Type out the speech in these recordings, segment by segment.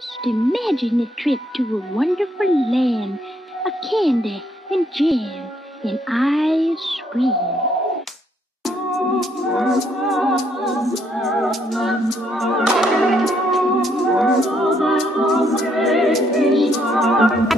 Just imagine a trip to a wonderful land, a candy and jam and ice cream. I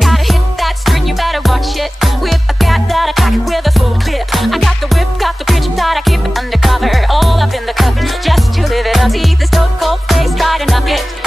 gotta hit that string, you better watch it. With a got that, I cock it with a full clip. I got the whip, got the pitch, that I keep it undercover, all up in the cup, just to live it up. See this dope cold face, try to knock it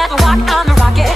never walk on the rocket.